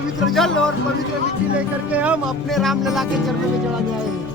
वहाँ का पवित्र जल और पवित्र मिट्टी लेकर के हम अपने रामलला के चरणों में चढ़ाने आए हैं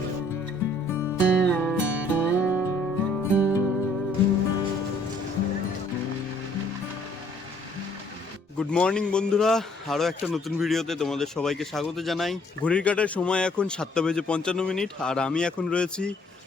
গুড মর্নিং বন্ধুরা আরও একটা নতুন ভিডিওতে তোমাদের সবাইকে স্বাগত জানাই ঘড়ির কাটার সময় এখন সাতটা বেজে পঞ্চান্ন মিনিট আর আমি এখন রয়েছি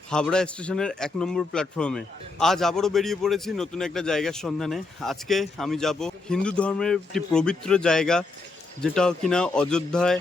হাবড়া স্টেশনের এক নম্বর প্ল্যাটফর্মে আজ আবারও বেরিয়ে পড়েছি নতুন একটা জায়গার সন্ধানে আজকে আমি যাব হিন্দু ধর্মের একটি পবিত্র জায়গা যেটা কিনা অযোধ্যায়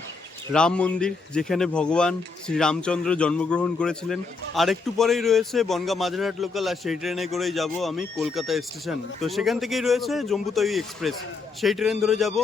রাম মন্দির, যেখানে ভগবান শ্রী রামচন্দ্র জন্মগ্রহণ করেছিলেন। আর একটু পরেই রয়েছে বনগা মাঝেরহাট লোকাল আর সেই ট্রেনে করেই যাব আমি কলকাতা স্টেশন তো সেখান থেকেই রয়েছে জম্বুতয়ী এক্সপ্রেস সেই ট্রেন ধরে যাব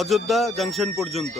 অযোধ্যা জাংশন পর্যন্ত।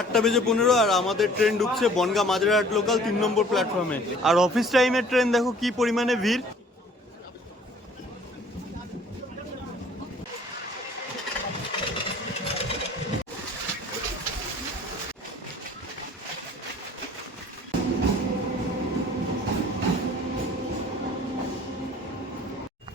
আটটা বেজে পনেরো আর আমাদের ট্রেন ঢুকছে বনগা মাঝেরহাট লোকাল তিন নম্বর প্ল্যাটফর্মে আর অফিস টাইমের ট্রেন দেখো কি পরিমাণে ভিড়।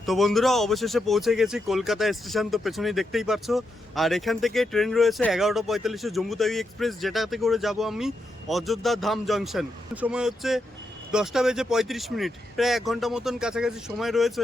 তো বন্ধুরা, অবশেষে পৌঁছে গেছি কলকাতা স্টেশন, তো পেছনেই দেখতেই পাচ্ছ আর এখান থেকে ট্রেন রয়েছে এগারোটা পঁয়তাল্লিশে জম্মুতাবি এক্সপ্রেস যেটাতে করে যাব আমি অযোধ্যা ধাম জংশন। সময় হচ্ছে দশটা বেজে পঁয়ত্রিশ মিনিট, প্রায় এক ঘণ্টা মতন কাছাকাছি সময় রয়েছে।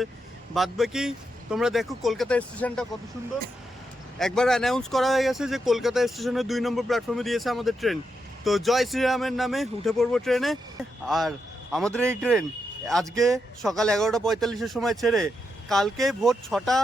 বাদবাকি, তোমরা দেখো কলকাতা স্টেশনটা কত সুন্দর। একবার অ্যানাউন্স করা হয়ে গেছে যে কলকাতা স্টেশনের দুই নম্বর প্ল্যাটফর্মে দিয়েছে আমাদের ট্রেন। তো জয় শ্রীরামের নামে উঠে পড়ব ট্রেনে। আর আমাদের এই ট্রেন আজকে সকাল এগারোটা পঁয়তাল্লিশের সময় ছেড়ে কালকে ভোর ছটা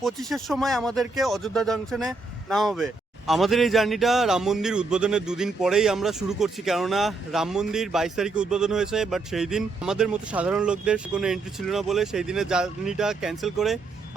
পঁচিশের সময় আমাদেরকে অযোধ্যা জংশনে নামাবে। আমাদের এই জার্নিটা রাম মন্দির উদ্বোধনের দুদিন পরেই আমরা শুরু করছি, কেননা রাম মন্দির বাইশ তারিখে উদ্বোধন হয়েছে বাট সেই দিন আমাদের মতো সাধারণ লোকদের কোনো এন্ট্রি ছিল না বলে সেই দিনের জার্নিটা ক্যান্সেল করে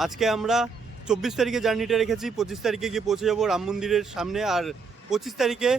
আজকে আমরা চব্বিশ তারিখে জার্নিটা রেখেছি, পঁচিশ তারিখে গিয়ে পৌঁছে যাব রাম মন্দিরের সামনে আর পঁচিশ তারিখে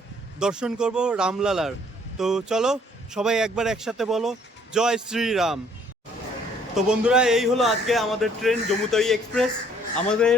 দর্শন করব রামলালার। তো চলো সবাই একবার একসাথে বলো, জয় শ্রীরাম। তো বন্ধুরা, এই হলো আজকে আমাদের ট্রেন জম্মুতাই এক্সপ্রেস। আমাদের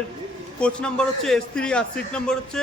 কোচ নাম্বার হচ্ছে এস থ্রি আর সিট নাম্বার হচ্ছে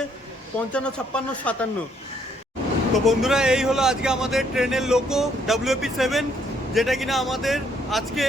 পঞ্চান্ন ছাপ্পান্ন সাতান্ন। তো বন্ধুরা, এই হলো আজকে আমাদের ট্রেনের লোকো ডাব্লিউপি সেভেন যেটা কিনা আমাদের আজকে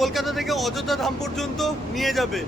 কলকাতা থেকে অযোধ্যা ধাম পর্যন্ত নিয়ে যাবে।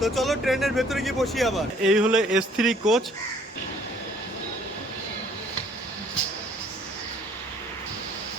তো চলো ট্রেনের ভেতরে গিয়ে বসি আবার। এই হলো এস থ্রি কোচ।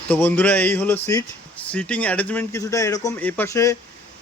তো বন্ধুরা, এই হলো সিট। সিটিং অ্যারেঞ্জমেন্ট কিছুটা এরকম এ পাশে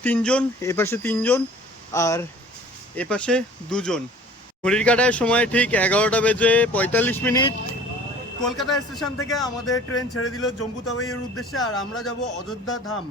তিনজন এ পাশে তিনজন আর এ পাশে দুজন। ঘড়ির কাটার সময় ঠিক এগারোটা বেজে পঁয়তাল্লিশ মিনিট। কলকাতা স্টেশন থেকে আমাদের ট্রেন ছেড়ে দিল জম্বু তাওয়াইয়ের উদ্দেশ্যে আর আমরা যাব অযোধ্যা ধাম।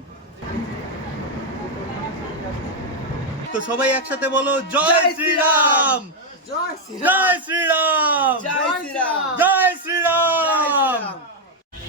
তো সবাই একসাথে বলো জয় শ্রীরাম! জয় শ্রী জয় শ্রীরাম! জয় শ্রীরাম! জয় শ্রীরাম!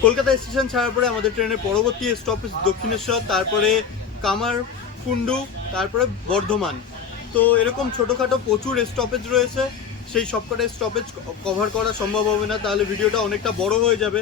কলকাতা স্টেশন ছাড়ার পরে আমাদের ট্রেনের পরবর্তী স্টপেজ দক্ষিণেশ্বর, তারপরে কামার কুন্ডু তারপরে বর্ধমান। তো এরকম ছোটোখাটো প্রচুর স্টপেজ রয়েছে। সেই সবকটা স্টপেজ কভার করা সম্ভব হবে না, তাহলে ভিডিওটা অনেকটা বড় হয়ে যাবে।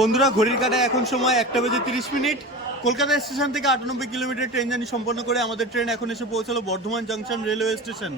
বন্ধুরা, ঘড়ির কাটায় এখন সময় একটা বেজে তিরিশ মিনিট। কলকাতা স্টেশন থেকে আটানব্বই কিলোমিটার ট্রেন জার্নি সম্পন্ন করে আমাদের ট্রেন এখন এসে পৌঁছালো বর্ধমান জংশন রেলওয়ে স্টেশন।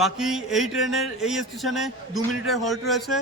বাকি এই ট্রেনের, এই স্টেশনে দু মিনিটের হল্ট রয়েছে,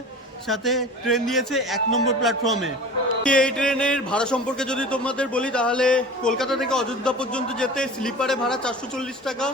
সাথে ট্রেন দিয়েছে এক নম্বর প্ল্যাটফর্মে। এই ট্রেনের ভাড়া সম্পর্কে যদি তোমাদের বলি, তাহলে কলকাতা থেকে অযোধ্যা পর্যন্ত যেতে স্লিপারে ভাড়া চারশো চল্লিশ টাকা,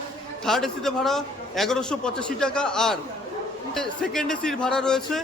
থার্ড এসিতে ভাড়া এগারোশো পঁচাশি টাকা, আর সেকেন্ড এসির ভাড়া রয়েছে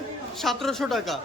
সতেরোশো টাকা।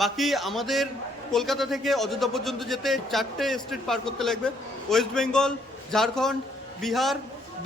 বাকি আমাদের কলকাতা থেকে অযোধ্যা পর্যন্ত যেতে চারটে স্টেট পার করতে লাগবে। West Bengal, Jharkhand, Bihar,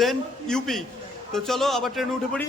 then UP. তো চলো, আবার ট্রেনে উঠে পড়ি।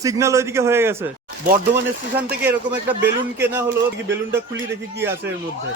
সিগনাল ওইদিকে হয়ে গেছে। বর্ধমান স্টেশন থেকে এরকম একটা বেলুন কেনা হলো। বেলুনটা খুলি দেখি কি আছে এর মধ্যে।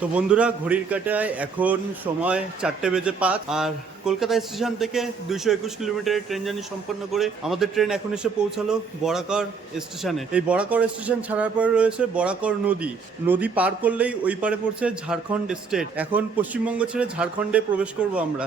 তো বন্ধুরা, ঘড়ির কাটায় এখন সময় চারটে বেজে পাঁচ, আর কলকাতা স্টেশন থেকে দুইশো একুশ কিলোমিটারের ট্রেন জার্নি সম্পন্ন করে আমাদের ট্রেন এখন এসে পৌঁছালো বরাকর স্টেশনে। এই বরাকর স্টেশন ছাড়ার পরে রয়েছে বরাকর নদী। নদী পার করলেই ওই পারে পড়ছে ঝাড়খণ্ড স্টেট। এখন পশ্চিমবঙ্গ ছেড়ে ঝাড়খণ্ডে প্রবেশ করব আমরা।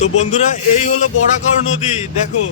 তো বন্ধুরা, এই হলো বরাকর নদী, দেখো।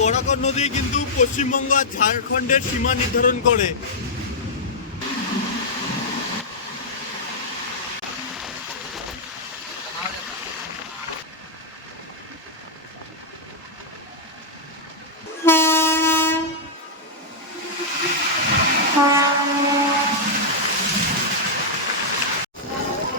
বরাকর নদী কিন্তু পশ্চিমবঙ্গ আর ঝাড়খণ্ডের সীমা নির্ধারণ করে।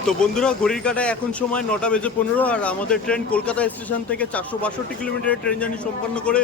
তো বন্ধুরা, ঘড়ির কাটায় এখন সময় নটা বেজে পনেরো আর আমাদের ট্রেন কলকাতা স্টেশন থেকে চারশো বাষট্টি কিলোমিটারের ট্রেন জার্নি সম্পন্ন করে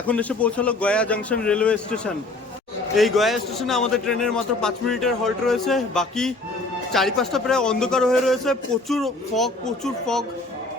এখন এসে পৌঁছালো গয়া জাংশন রেলওয়ে স্টেশন। এই গয়া স্টেশনে আমাদের ট্রেনের মাত্র পাঁচ মিনিটের হল্ট রয়েছে। বাকি চারিপাশটা প্রায় অন্ধকার হয়ে রয়েছে। প্রচুর ফগ প্রচুর ফগ।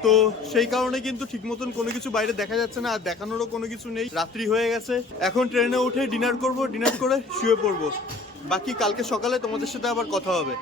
তো সেই কারণে কিন্তু ঠিক মতন কোনো কিছু বাইরে দেখা যাচ্ছে না আর দেখানোরও কোনো কিছু নেই। রাত্রি হয়ে গেছে। এখন ট্রেনে উঠে ডিনার করব, ডিনার করে শুয়ে পড়ব। বাকি কালকে সকালে তোমাদের সাথে আবার কথা হবে।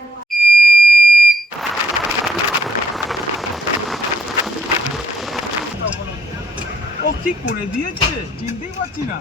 কি করে দিয়েছে, চিনতেই পারছি না।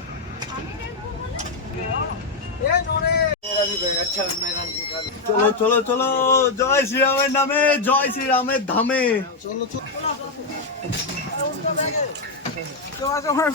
চলো চলো চলো, জয় শ্রীরামের নামে, জয় শ্রীরামের ধামে।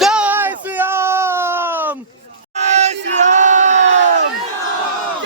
জয় শ্রীরাম জয় শ্রীরাম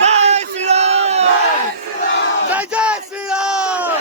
জয় শ্রীরাম জয় জয় শ্রীরাম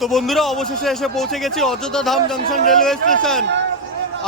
তো বন্ধুরা, অবশেষে এসে পৌঁছে গেছি Ayodhya Dham junction railway station.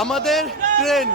আমাদের ট্রেন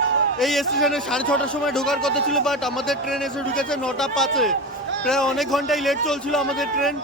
এই স্টেশনে সাড়ে ছটার সময় ঢোকার কথা ছিল বাট আমাদের ট্রেন এসে ঢুকেছে নটা পাঁচে। প্রায় অনেক ঘন্টাই লেট চলছিল আমাদের ট্রেন।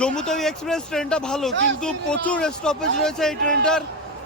জম্মুতাবি এক্সপ্রেস ট্রেনটা ভালো, কিন্তু প্রচুর স্টপেজ রয়েছে এই ট্রেনটার।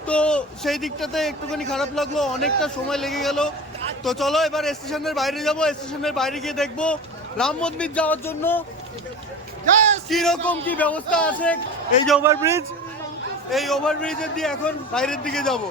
তো সেই দিকটাতে একটুখানি খারাপ লাগল, অনেকটা সময় লেগে গেল। তো চলো এবার স্টেশনের বাইরে যাব, স্টেশনের বাইরে গিয়ে দেখব। রাম মন্দির যাওয়ার জন্য কীরকম কি ব্যবস্থা আছে? এই যে ওভারব্রিজ এই ওভারব্রিজের দিয়ে এখন বাইরের দিকে যাব।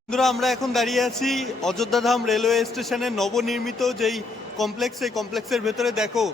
বন্ধুরা, আমরা এখন দাঁড়িয়ে আছি অযোধ্যা ধাম রেলওয়ে স্টেশনের নবনির্মিত যেই কমপ্লেক্স এই কমপ্লেক্সের ভেতরে। দেখো,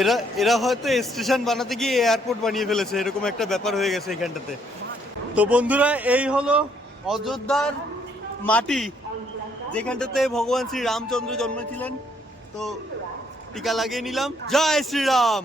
এরা এরা হয়তো স্টেশন বানাতে গিয়ে এয়ারপোর্ট বানিয়ে ফেলেছে। এরকম একটা ব্যাপার হয়ে গেছে এখানটাতে। তো বন্ধুরা, এই হলো অযোধ্যার মাটি, যেখানটাতে ভগবান শ্রী রামচন্দ্র জন্মেছিলেন। তো টিকা লাগিয়ে নিলাম। জয় শ্রীরাম!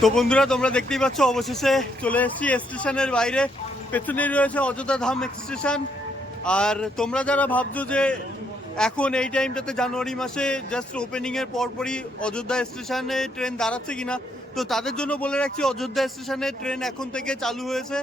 তো বন্ধুরা, তোমরা দেখতেই পাচ্ছ, অবশেষে চলে এসেছি স্টেশনের বাইরে। পেছনেই রয়েছে অযোধ্যা ধাম স্টেশন। আর তোমরা যারা ভাবছ যে এখন এই টাইমটাতে জানুয়ারি মাসে জাস্ট ওপেনিংয়ের পরপরই অযোধ্যা স্টেশনে ট্রেন দাঁড়াচ্ছে কিনা, তো তাদের জন্য বলে রাখছি, অযোধ্যা স্টেশনে ট্রেন এখন থেকে চালু হয়েছে।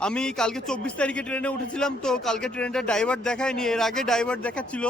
আমি কালকে চব্বিশ তারিখে ট্রেনে উঠেছিলাম, তো কালকে ট্রেনটা ড্রাইভার দেখায়নি, এর আগে ড্রাইভার দেখাচ্ছিল।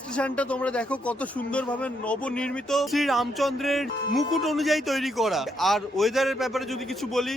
স্টেশনটা তোমরা দেখো কত সুন্দরভাবে নবনির্মিত শ্রী রামচন্দ্রের মুকুট অনুযায়ী তৈরি করা। আর ওয়েদারের ব্যাপারে যদি কিছু বলি,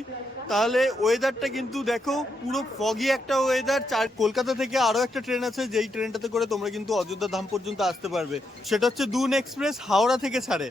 তাহলে ওয়েদারটা কিন্তু দেখো পুরো ফগি একটা ওয়েদার চার, কলকাতা থেকে আরও একটা ট্রেন আছে, যেই ট্রেনটাতে করে তোমরা কিন্তু অযোধ্যা ধাম পর্যন্ত আসতে পারবে। সেটা হচ্ছে দুন এক্সপ্রেস, হাওড়া থেকে ছাড়ে।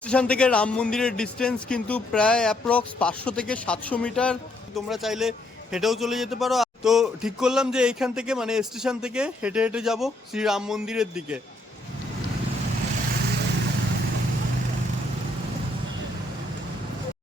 স্টেশন থেকে রাম মন্দিরের ডিস্টেন্স কিন্তু প্রায় অ্যাপ্রক্স পাঁচশো থেকে সাতশো মিটার। তোমরা চাইলে হেঁটেও চলে যেতে পারো। তো ঠিক করলাম যে এইখান থেকে মানে স্টেশন থেকে হেঁটে হেঁটে যাব শ্রী রাম মন্দিরের দিকে।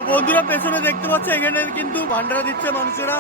বন্ধুরা, পেছনে দেখতে পাচ্ছ, এখানে কিন্তু ভান্ডারা দিচ্ছে মানুষেরা।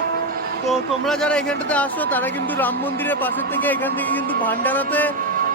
তো তোমরা যারা এখানটাতে আসো, তারা কিন্তু রাম মন্দিরের পাশে থেকে এখান থেকে কিন্তু ভান্ডারাতে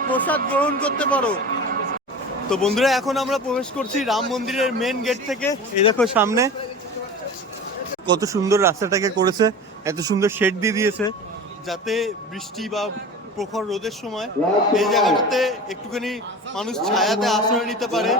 প্রসাদ গ্রহণ করতে পারো। তো বন্ধুরা, এখন আমরা প্রবেশ করছি রাম মন্দিরের মেন গেট থেকে। এই দেখো সামনে। কত সুন্দর রাস্তাটাকে করেছে, এত সুন্দর শেড দিয়ে দিয়েছে, যাতে বৃষ্টি বা প্রখর রোদের সময় এই জায়গাটাতে একটুখানি মানুষ ছায়াতে আশ্রয় নিতে পারে।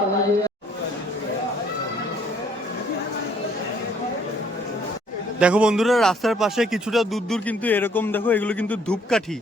দেখো বন্ধুরা, রাস্তার পাশে কিছুটা দূর দূর কিন্তু এরকম, দেখো এগুলো কিন্তু ধূপকাঠি।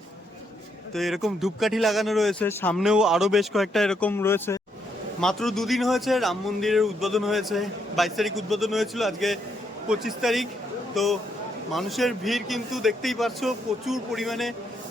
তো এরকম ধূপকাঠি লাগানো রয়েছে, সামনেও আরও বেশ কয়েকটা এরকম রয়েছে। মাত্র দুদিন হয়েছে, রাম মন্দিরের উদ্বোধন হয়েছে, বাইশ তারিখ উদ্বোধন হয়েছিল, আজকে পঁচিশ তারিখ। তো মানুষের ভিড় কিন্তু দেখতেই পারছ প্রচুর পরিমাণে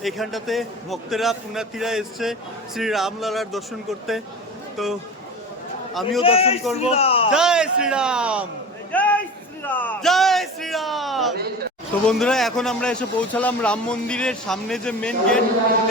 এখানটাতে ভক্তেরা পুণ্যার্থীরা এসছে শ্রী রামলালার দর্শন করতে। তো আমিও দর্শন করব। জয় শ্রীরাম! জয় শ্রীরাম! জয় শ্রীরাম! তো বন্ধুরা এখন আমরা এসে পৌঁছালাম রাম মন্দিরের সামনে যে মেন গেট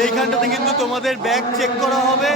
এইখানটাতে কিন্তু তোমাদের ব্যাগ চেক করা হবে।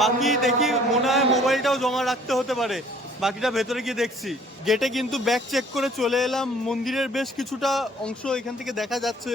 বাকি দেখি মনে হয় মোবাইলটাও জমা রাখতে হতে পারে। বাকিটা ভেতরে গিয়ে দেখছি। গেটে কিন্তু ব্যাগ চেক করে চলে এলাম। মন্দিরের বেশ কিছুটা অংশ এখান থেকে দেখা যাচ্ছে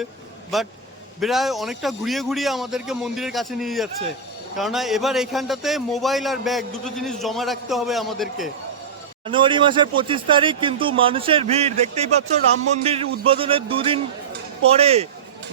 বাট প্রায় অনেকটা ঘুরিয়ে ঘুরিয়ে আমাদেরকে মন্দিরের কাছে নিয়ে যাচ্ছে। কেননা এবার এখানটাতে মোবাইল আর ব্যাগ দুটো জিনিস জমা রাখতে হবে আমাদেরকে। জানুয়ারি মাসের পঁচিশ তারিখ কিন্তু মানুষের ভিড়। দেখতেই পাচ্ছ, রাম মন্দির উদ্বোধনের দুদিন পরে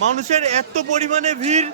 মানুষের এত পরিমাণে ভিড়,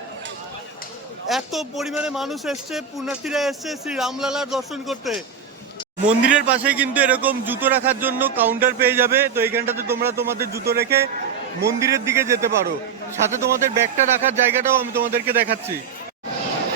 এত পরিমাণে মানুষ এসছে, পুণ্যার্থীরা এসছে শ্রী রামলালার দর্শন করতে। মন্দিরের পাশে কিন্তু এরকম জুতো রাখার জন্য কাউন্টার পেয়ে যাবে। তো এইখানটাতে তোমরা তোমাদের জুতো রেখে মন্দিরের দিকে যেতে পারো। সাথে তোমাদের ব্যাগটা রাখার জায়গাটাও আমি তোমাদেরকে দেখাচ্ছি।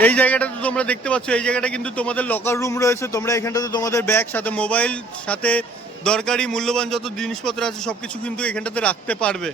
এই জায়গাটাতে তোমরা দেখতে পাচ্ছ, এই জায়গাটা কিন্তু তোমাদের লকার রুম রয়েছে। তোমরা এখানটাতে তোমাদের ব্যাগ সাথে মোবাইল সাথে দরকারি, মূল্যবান যত জিনিসপত্র আছে সব কিছু কিন্তু এখানটাতে রাখতে পারবে।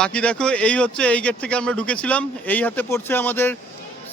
বাকি দেখো, এই হচ্ছে এই গেট থেকে আমরা ঢুকেছিলাম। এই হাতে পড়ছে আমাদের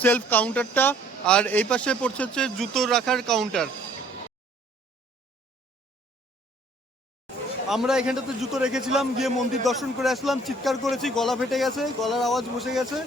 সেলফ কাউন্টারটা আর এই পাশে পড়ছে হচ্ছে জুতো রাখার কাউন্টার আমরা এখানটাতে জুতো রেখেছিলাম, গিয়ে মন্দির দর্শন করে আসলাম, চিৎকার করেছি, গলা ফেটে গেছে, গলার আওয়াজ বসে গেছে।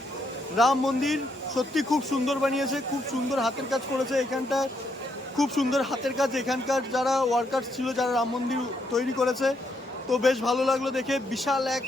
রাম মন্দির সত্যি খুব সুন্দর বানিয়েছে, খুব সুন্দর হাতের কাজ করেছে এখানটা, খুব সুন্দর হাতের কাজ এখানকার যারা ওয়ার্কার্স ছিল, যারা রাম মন্দির তৈরি করেছে, তো বেশ ভালো লাগল দেখে, বিশাল এক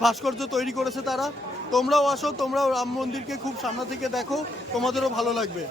ভাস্কর্য তৈরি করেছে তারা। তোমরাও আসো, তোমরাও রাম মন্দিরকে খুব সামনে থেকে দেখো, তোমাদেরও ভালো লাগবে।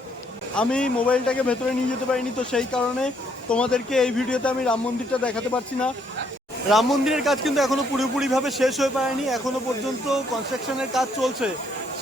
আমি মোবাইলটাকে ভেতরে নিয়ে যেতে পারিনি, তো সেই কারণে তোমাদেরকে এই ভিডিওতে আমি রাম মন্দিরটা দেখাতে পারছি না। রাম মন্দিরের কাজ কিন্তু এখনও পুরোপুরিভাবে শেষ হয়ে পারেনি, এখনও পর্যন্ত কনস্ট্রাকশনের কাজ চলছে।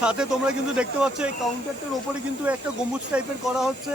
সাথে তোমরা কিন্তু দেখতে পাচ্ছ, এই কাউন্টারটার ওপরে কিন্তু একটা গম্বুজ টাইপের করা হচ্ছে।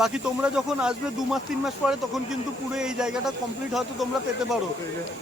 বাকি তোমরা যখন আসবে দু মাস, তিন মাস পরে, তখন কিন্তু পুরো এই জায়গাটা কমপ্লিট হয়তো তোমরা পেতে পারো।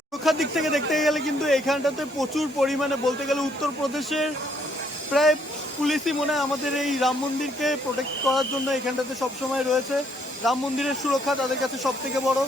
সুরক্ষার দিক থেকে দেখতে গেলে কিন্তু এইখানটাতে প্রচুর পরিমাণে, বলতে গেলে উত্তরপ্রদেশের প্রায় পুলিশই মনে হয় আমাদের এই রাম মন্দিরকে প্রোটেক্ট করার জন্য এখানটাতে সবসময় রয়েছে। রাম মন্দিরের সুরক্ষা তাদের কাছে সব থেকে বড়।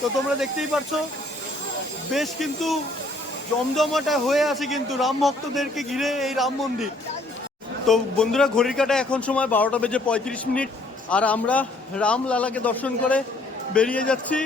তো তোমরা দেখতেই পারছ, বেশ কিন্তু জমজমাটা হয়ে আছে কিন্তু রাম ভক্তদেরকে ঘিরে এই রাম মন্দির। তো বন্ধুরা, ঘড়ির কাটা এখন সময় বারোটা বেজে পঁয়ত্রিশ মিনিট। আর আমরা রাম লালাকে দর্শন করে বেরিয়ে যাচ্ছি।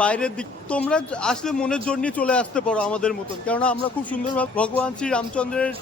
বাইরের দিক, তোমরা আসলে মনের জোর নিয়ে চলে আসতে পারো আমাদের মতন। কেননা আমরা খুব সুন্দরভাবে ভগবান শ্রী রামচন্দ্রের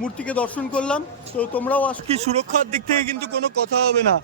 মূর্তিকে দর্শন করলাম। তো তোমরাও আজকে সুরক্ষার দিক থেকে কিন্তু কোনো কথা হবে না।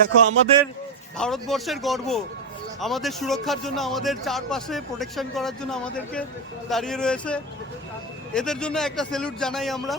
দেখো, আমাদের ভারতবর্ষের গর্ব। আমাদের সুরক্ষার জন্য, আমাদের চারপাশে প্রোটেকশন করার জন্য আমাদেরকে দাঁড়িয়ে রয়েছে। এদের জন্য একটা স্যালুট জানাই আমরা।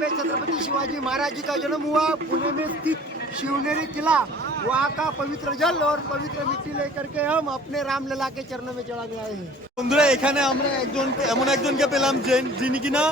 पे छत्रपति शिवाजी महाराज जी का जन्म हुआ पुणे में स्थित शिवनेरी किला वहाँ का पवित्र जल और पवित्र मिट्टी लेकर के हम अपने रामलला के चरणों में चढ़ाने आए हैं বন্ধুরা এখানে আমরা একজন এমন একজনকে পেলাম যে যিনি কিনা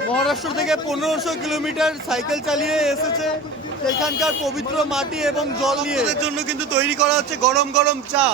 মহারাষ্ট্র থেকে পনেরোশো কিলোমিটার সাইকেল চালিয়ে এসেছে সেখানকার পবিত্র মাটি এবং জল নিয়ে এদের জন্য কিন্তু তৈরি করা হচ্ছে গরম গরম চা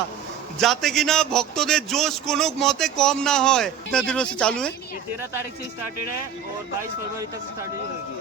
যাতে কিনা ভক্তদের জোশ কোনো মতে কম না হয় দিন হচ্ছে চালু হয়ে ये तेरह तारीख से स्टार्टेड है और बाईस फरवरी तक स्टार्टेड होगी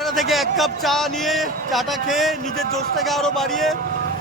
এখান থেকে এক কাপ চা নিয়ে চাটা খেয়ে নিজের জোশটাকে আরো বাড়িয়ে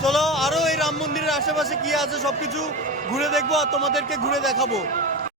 চলো আরো এই রাম মন্দিরের আশেপাশে কি আছে সবকিছু ঘুরে দেখবো আর তোমাদেরকে ঘুরে দেখাবো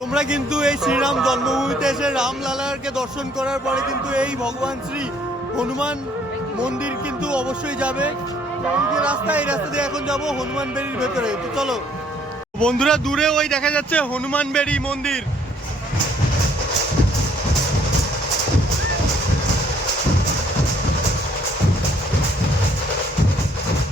তোমরা কিন্তু এই শ্রীরাম জন্মভূমিতে এসে রামলালাকে দর্শন করার পরে কিন্তু এই ভগবান শ্রী হনুমান মন্দির কিন্তু অবশ্যই যাবে এই রাস্তা, এই রাস্তা দিয়ে এখন যাব হনুমান ভেতরে। চলো। বন্ধুরা, দূরে ওই দেখা যাচ্ছে হনুমান বেড়ি মন্দির।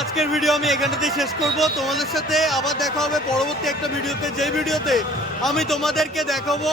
আজকের ভিডিও আমি এখানটাতেই শেষ করব। তোমাদের সাথে আবার দেখা হবে পরবর্তী একটা ভিডিওতে যে ভিডিওতে আমি তোমাদেরকে দেখাবো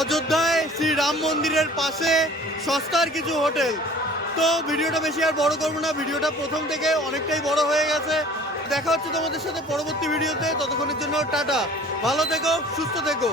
অযোধ্যায় শ্রী রাম মন্দিরের পাশে সস্তার কিছু হোটেল। তো ভিডিওটা বেশি আর বড় করব না ভিডিওটা প্রথম থেকে অনেকটাই বড় হয়ে গেছে। দেখা হচ্ছে তোমাদের সাথে পরবর্তী ভিডিওতে ততক্ষণের জন্য টাটা। ভালো থেকো, সুস্থ থেকো।